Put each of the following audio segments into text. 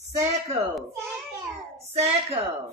Circle. Circle. Circle. Circle.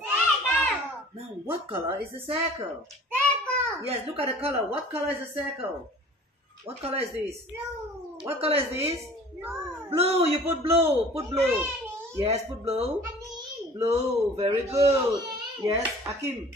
Now, what color is the circle? Circle. Yes, look at the color. What color is the circle? What color is this? Blue. What color is this? Blue. Blue. You put blue. Put blue. Yes, put blue. Blue. Very good. Yes, Akim.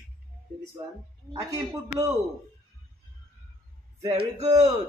Do this one. Akim, put blue. Very good.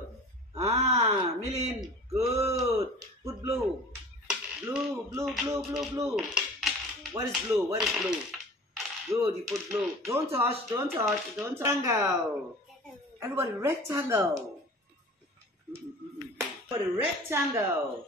Ah, Milin. Good. Put blue. Blue, blue, blue, blue. What is blue? What is blue? Good, you put blue. Don't touch, don't touch, don't rectangle. Everybody, rectangle. For the rectangle.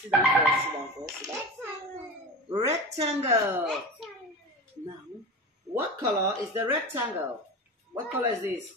Sit down first, sit down first, sit down. Rectangle. Rectangle. Rectangle. Now, what color is the rectangle? What color is this?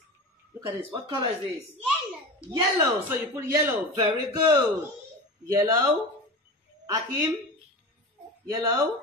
Look at this. What color is this? Yellow. Yellow. So you put yellow. Very good. Yellow. Akim. Yellow.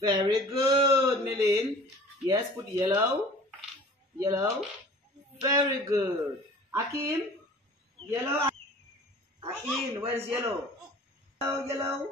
Very good, Milin. Yes, put yellow. Yellow. Very good. Akim. Yellow. Akim, where's yellow? Yellow, yellow.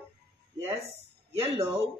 Yes. Yellow.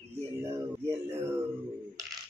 Yellow. Yellow.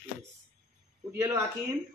Yes. Put yellow, Akim.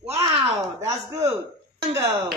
Wow, that's good. Triangle.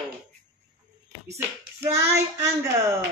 You say triangle.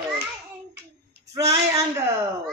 Triangle.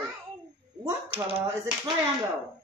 What color is a triangle?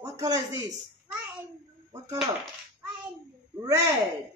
What color is this? What color? Red.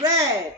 Red.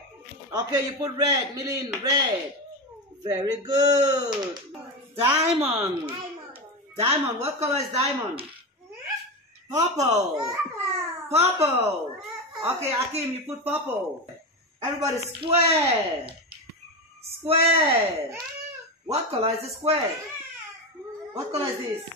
Okay, you put red. Milin, red. Very good. Diamond. Diamond. What color is diamond? Purple. Purple. Okay, Akim, you put purple. Everybody, square. Square. What color is the square? What color is this?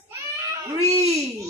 Green.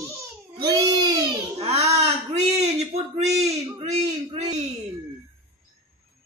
Green. Ah, green. You put green. Green, green.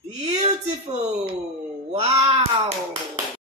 Beautiful.